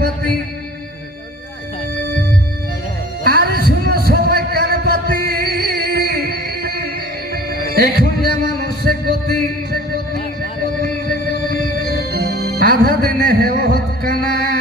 কানপতি আর শুনো সবাই কানপতি এখন যে মানুষে গতি আধা দিনে হেও হতকানা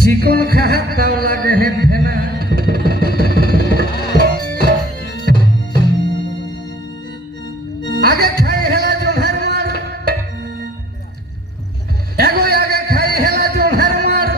চিকন খাহাত লাগে হে ফেনা আগে খাই হেলা জোহার মার। এগো আগে খাই হেলা জোহার মার।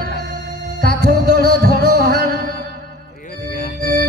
তাথো দড়ো ধড়ো হার।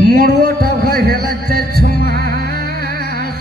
মড়ুয়াটা ভাই হেলা চার ছ মাস।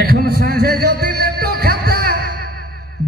এখন সাঁঝে যদি লেটো খাতা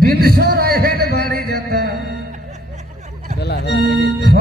বিনসরাই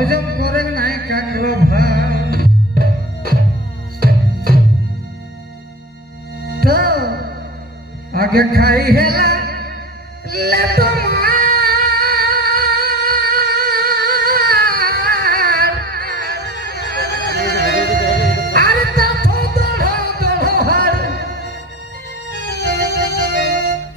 হজম করে নাই কাকরো ভাই। তো আগে খাই হেলা লেটো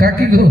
কাকি গো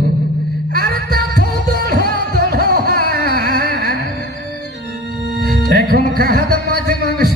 এখন খাহাদ মাঝে মাংস?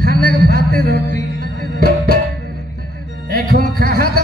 ধানের ভাতে রুটি। এখন খাহাদ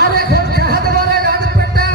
আর এখন খাহাত বারে গাদ পেটা?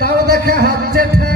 তাও দেখে হাত জেঠে।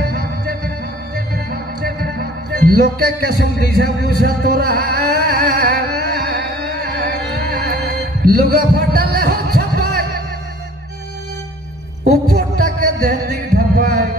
লোকে কেসম দিছে বুঝা তোরা। লুগা ফাটালে হাত ছাপায়। উপরটাকে দেহ দিক ঢাপায়।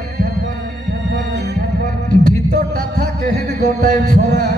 ভিতরটা থাকে হেন গোটায় ফোড়া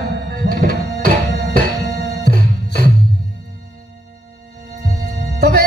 তবে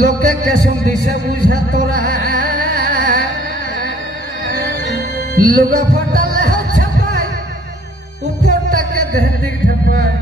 লোকে কেসম দিছে, বুঝা তোরা। লুগা ফাটালে ছাপায় উপরটাকে দেহ দিক ঢাপায়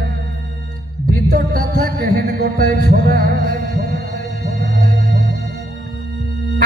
ভিতরটা থাকে হেন গোটাই ফোরা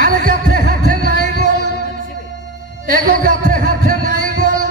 আর গাথে হাতে নাই বল, এগো গাথে হাতে নাই বল,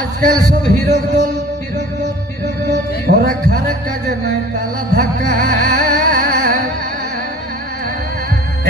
আজকাল সব হিরো দল হিরো দল হিরো দল ওরা ঘরে কাজে নাই, তালা ধাক্কা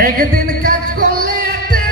একদিন কাজ করলে এতে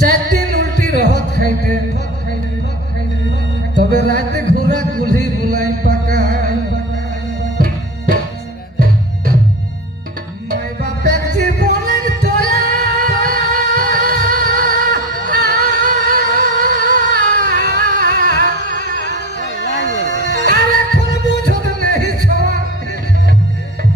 চার দিন উল্টি রহত খাইতে তবে রাতে ঘোরা কুলি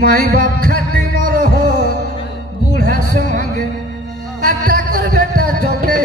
মাই বাপ খাটি মর বুড়া সঙ্গে আটা কর বেটা কাটে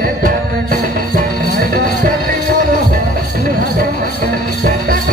মাই বাপ খাটি মর বুড়া সঙ্গে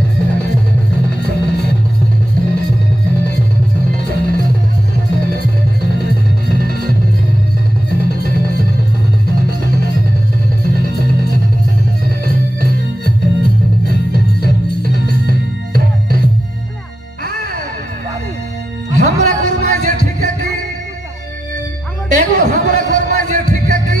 এগো আমরা কর্মা যে ঠিক কি?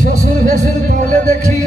শ্বশুর ভেসুর পাওলে দেখি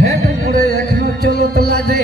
হেড মুড়ে এখনও চলত লাজে।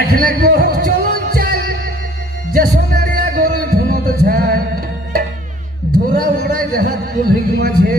এখানে গরু চলন চাল, যে সোনারিয়া গরু ধুনত ছায় ধরা উড়ায় জাহাজ কুলহিক মাঝে।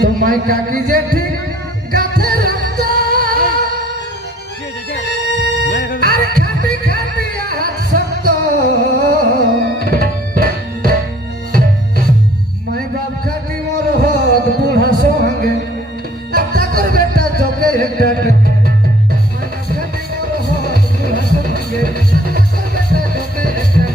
তো মাই কাকি যে ঠিক जोगे एकटा करबे एकटा जोगे एकटा